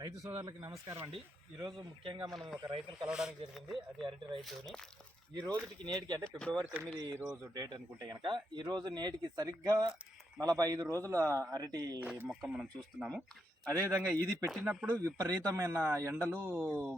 రైతు సోదరులకి నమస్కారం అండి. ఈరోజు ముఖ్యంగా మనం ఒక రైతును కలవడానికి జరిగింది. అది అరటి రైతుని. ఈ రోజుకి నేటికి అంటే ఫిబ్రవరి తొమ్మిది ఈ రోజు డేట్ అనుకుంటే కనుక ఈ రోజు నేటికి సరిగ్గా నలభై ఐదు రోజుల అరటి మొక్క మనం చూస్తున్నాము. అదేవిధంగా ఇది పెట్టినప్పుడు విపరీతమైన ఎండలు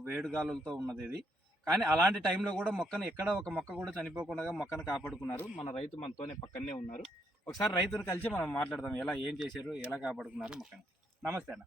వేడుగాలులతో ఉన్నది ఇది. కానీ అలాంటి టైంలో కూడా మొక్కను ఎక్కడ ఒక మొక్క కూడా చనిపోకుండా మొక్కను కాపాడుకున్నారు. మన రైతు మనతోనే పక్కనే ఉన్నారు. ఒకసారి రైతును కలిసి మనం మాట్లాడదాం ఎలా ఏం చేశారు ఎలా కాపాడుకున్నారు మొక్కను. నమస్తే అన్న.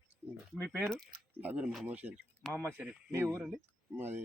మీ పేరు? నా పేరు మహమ్మద్ షరీఫ్. మహమ్మద్ షరీఫ్. మీ ఊరండి? మాది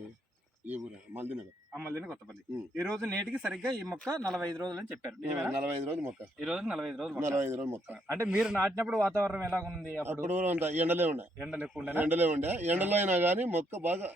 ఈ ఊరు మందినగర్ అమ్మల్దిని కొత్తపల్లి. ఈ రోజు నేటికి సరిగ్గా ఈ మొక్క నలభై ఐదు రోజులు అని చెప్పారు? నలభై ఐదు రోజులు మొక్క. ఈ రోజు నలభై ఐదు రోజులు. నలభై ఐదు రోజులు మొక్క. అంటే మీరు నాటినప్పుడు వాతావరణం ఎలా ఉంది అప్పుడు ఎండలే ఉండే. ఎండలు ఎక్కువ? ఎండలే ఉండే. ఎండలో అయినా కానీ మొక్క బాగా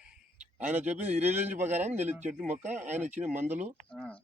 ఆయన చెప్పింది రిలీజ్ ప్రకారం నిలి చెట్టు మొక్క ఆయన ఇచ్చిన మందులు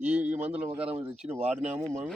ఈ ఈ మందుల ప్రకారం ఇచ్చిన వాడినాము మనం.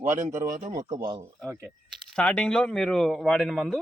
వాడిన తర్వాత మొక్క బాగు. ఓకే. స్టార్టింగ్లో మీరు వాడిన మందు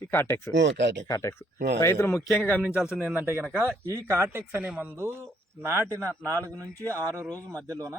ఈ కార్టెక్స్ కార్టెక్స్ రైతులు ముఖ్యంగా గమనించాల్సింది ఏంటంటే గనక ఈ కార్టెక్స్ అనే మందు నాటిన నాలుగు నుంచి ఆరో రోజు మధ్యలోన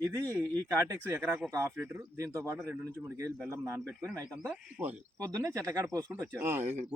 ఇది ఈ కార్టెక్స్ ఎకరాకు ఒక హాఫ్ లీటర్. దీంతో పాటు రెండు నుంచి మూడు కేజీలు బెల్లం నానబెట్టుకుని నైట్ అంతా పొద్దున్నే చెట్లకాడ పోసుకుంటూ వచ్చారు.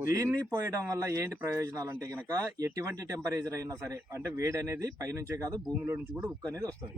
దీన్ని పోయడం వల్ల ఏంటి ప్రయోజనాలు అంటే గనక ఎటువంటి టెంపరేచర్ అయినా సరే అంటే వేడి అనేది పైనుంచే కాదు భూమిలో నుంచి కూడా ఉక్కు అనేది వస్తుంది.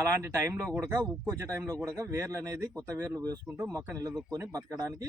అలాంటి టైంలో కూడా ఉక్కు వచ్చే టైంలో కూడా వేర్లు అనేది కొత్త వేర్లు వేసుకుంటూ మొక్క నిలదొక్కుని బతకడానికి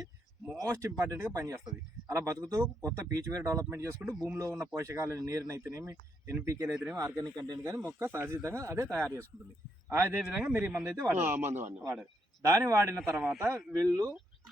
మోస్ట్ ఇంపార్టెంట్గా పనిచేస్తుంది. అలా బతుకుతూ కొత్త పీచు వేరు డెవలప్మెంట్ చేసుకుంటూ భూమిలో ఉన్న పోషకాలను నీరుని అయితేనేమి ఎన్పికేలు అయితేనేమి ఆర్గానిక్ కంటెంట్ కానీ మొక్క సహజంగా అదే తయారు చేసుకుంటుంది. అదే విధంగా మీరు ఈ మంది అయితే వాడారు. మందు వాడినాం వాడారు. దాన్ని వాడిన తర్వాత వీళ్ళు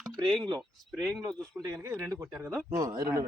స్ప్రేయింగ్లో స్ప్రేయింగ్లో చూసుకుంటే కనుక ఇవి రెండు కొట్టారు కదా?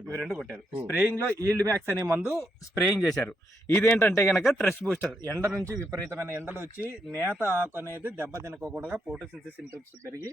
ఇవి రెండు కొట్టారు. స్ప్రేయింగ్లో ఈల్డ్ మ్యాక్స్ అనే మందు స్ప్రేయింగ్ చేశారు. ఇదేంటంటే గనక ట్రెస్ బూస్టర్. ఎండ నుంచి విపరీతమైన ఎండలు వచ్చి నేత ఆకు అనేది దెబ్బ తినకోకుండా ఫోటోసింథసిస్ సింటమ్స్ పెరిగి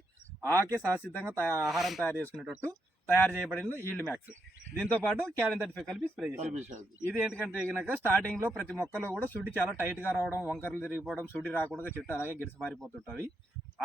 ఆకే సహసిద్ధంగా ఆహారం తయారు చేసుకునేటట్టు తయారు చేయబడింది ఈల్డ్ మ్యాక్స్. దీంతో పాటు క్యాలిన్ థర్టీ ఫైవ్ కలిపి స్ప్రే చేశారు కలిపేసారు. ఇది ఏంటంటే గనక స్టార్టింగ్లో ప్రతి మొక్కలో కూడా సుడి చాలా టైట్గా రావడం వంకరలు తిరిగిపోవడం సుడి రాకుండా చెట్టు అలాగే గిరిసి పారిపోతుంటది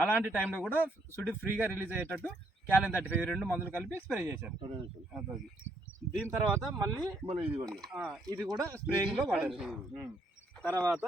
అలాంటి టైంలో కూడా సుడి ఫ్రీగా రిలీజ్ అయ్యేటట్టు క్యాలిన్ థర్టీ ఫైవ్ రెండు మందులు కలిపి స్ప్రే చేశారు. దీని తర్వాత మళ్ళీ ఇది కూడా స్ప్రేయింగ్లో వాడారు. తర్వాత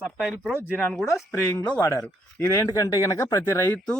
సబ్టైల్ ప్రో జినాన్ కూడా స్ప్రేయింగ్లో వాడారు. ఇదేంటికంటే గనక ప్రతి రైతు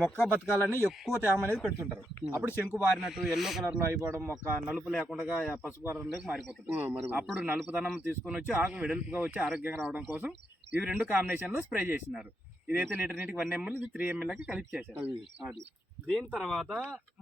మొక్క బతకాలని ఎక్కువ తేమ అనేది పెడుతుంటారు. అప్పుడు శంకు బారినట్టు ఎల్లో కలర్లో అయిపోవడం మొక్క నలుపు లేకుండా పసుపు కలర్లోకి మారిపోతుంది. అప్పుడు నలుపుదనం తీసుకొని వచ్చి ఆకు వెడల్పుగా వచ్చి ఆరోగ్యంగా రావడం కోసం ఇవి రెండు కాంబినేషన్లో స్ప్రే చేసినారు. ఇదైతే లీటర్ నీటికి వన్ ఎంఎల్ ఇది త్రీ ఎంఎల్కి కలిపి చేశారు. అది. అది. దీని తర్వాత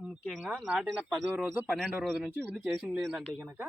ముఖ్యంగా నాటిన పదో రోజు పన్నెండో రోజు నుంచి వీళ్ళు చేసింది ఏంటంటే కనుక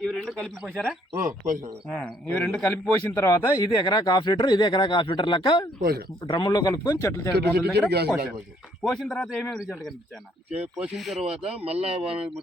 ఇవి రెండు కలిపి పోసారా. ఇవి రెండు కలిపి పోసిన తర్వాత ఇది ఎకరాకి హాఫ్ లీటర్ ఇది ఎకరాకి హాఫ్ లీటర్ లెక్క. డ్రమ్ముల్లో కలుపుకొని చెట్లు పోసినాం. తర్వాత ఏమేమి రిజల్ట్ కనిపించాను పోసిన తర్వాత మళ్ళా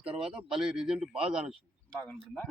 తర్వాత భలే రిజల్ట్ బాగా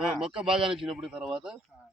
ఆ, మొక్క బాగా నచ్చినప్పుడు తర్వాత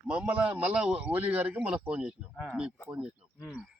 మమ్మల్ని మళ్ళా ఓలీ గారికి మళ్ళీ ఫోన్ చేసినాం. మీకు ఫోన్ చేసినాం.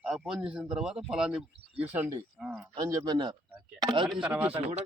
ఆ ఫోన్ చేసిన తర్వాత ఫలాన్ని ఇర్సండి అని చెప్పన్నారు తర్వాత. కూడా.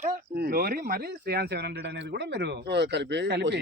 గ్లోరీ మరి శ్రీయాన్ సెవెన్ హండ్రెడ్ అనేది కూడా మీరు కలిపి కలిపి.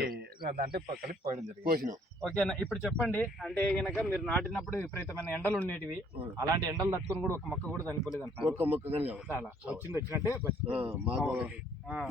అంటే కలిపి పోయడం జరిగింది పోసినాం ఓకేనా? ఇప్పుడు చెప్పండి. అంటే గనక మీరు నాటినప్పుడు విపరీతమైన ఎండలు ఉండేటివి. అలాంటి ఎండలు తట్టుకుని కూడా ఒక మొక్క కూడా చనిపోలేదు అంటారు ఒక్క మొక్క కానీ. చాలా. వచ్చింది వచ్చినట్టే.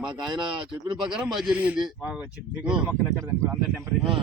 మాకు ఆయన చెప్పిన ప్రకారం మాకు జరిగింది. బాగా వచ్చింది. మొక్కలు ఎక్కడ చనిపోయి అంత ఆ, టెంపరేచర్.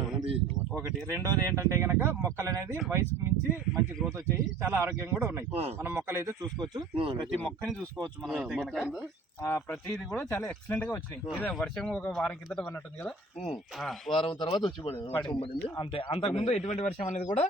ఒకటి. రెండోది ఏంటంటే గనక మొక్కలు అనేది వయసుకు మించి మంచి గ్రోత్ వచ్చాయి. చాలా ఆరోగ్యంగా కూడా ఉన్నాయి. మన మొక్కలు అయితే చూసుకోవచ్చు. ప్రతి మొక్కని చూసుకోవచ్చు మనం అయితే ఆ, ప్రతిది కూడా చాలా ఎక్సలెంట్గా వచ్చినాయి. వర్షం ఒక వారం కిందట పడినట్టుంది కదా? వారం తర్వాత వచ్చి. పడింది. అంతే. అంతకుముందు ఎటువంటి వర్షం అనేది కూడా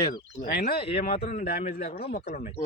లేదు. అయినా ఏ మాత్రం డ్యామేజ్ లేకుండా మొక్కలు ఉన్నాయి.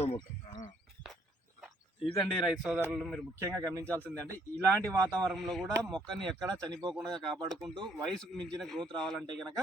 ఇదండి రైతు సోదరులు మీరు ముఖ్యంగా గమనించాల్సింది అంటే ఇలాంటి వాతావరణంలో కూడా మొక్కని ఎక్కడ చనిపోకుండా కాపాడుకుంటూ వయసుకు మించిన గ్రోత్ రావాలంటే కనుక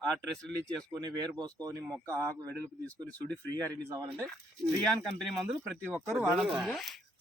ఆ ట్రెస్ రిలీజ్ చేసుకొని వేరు పోసుకొని మొక్క ఆకు వెడల్పు తీసుకొని సుడి ఫ్రీగా రిలీజ్ అవ్వాలంటే ఫ్రీయాన్ కంపెనీ మందులు ప్రతి ఒక్కరు వాడాల్సిందే.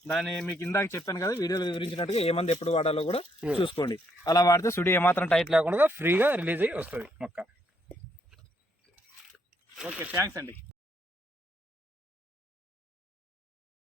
దాన్ని మీకు ఇందాక చెప్పాను కదా వీడియోలో వివరించినట్టుగా ఏ మంది ఎప్పుడు వాడాలో కూడా చూసుకోండి. అలా వాడితే సుడి ఏమాత్రం టైట్ లేకుండా ఫ్రీగా రిలీజ్ అయ్యి వస్తుంది మొక్క. ఓకే థ్యాంక్స్ అండి